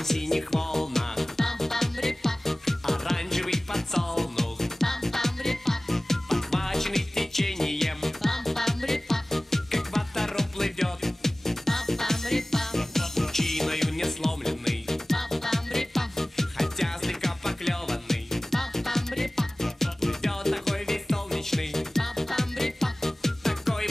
синих волн.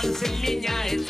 танцы меняет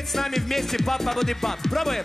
Прыгает с нами вместе пап по пап. Пробуем.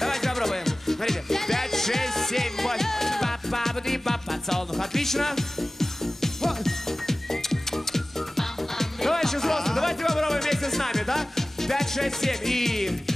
Давайте попробуем. Смотрите. 5, 6, 7, 8. Пап, пап, пап. Поцелуй. Отлично. Вот. Товарищи взрослые, давайте попробуем вместе с нами, да? 5, 6, 7 и...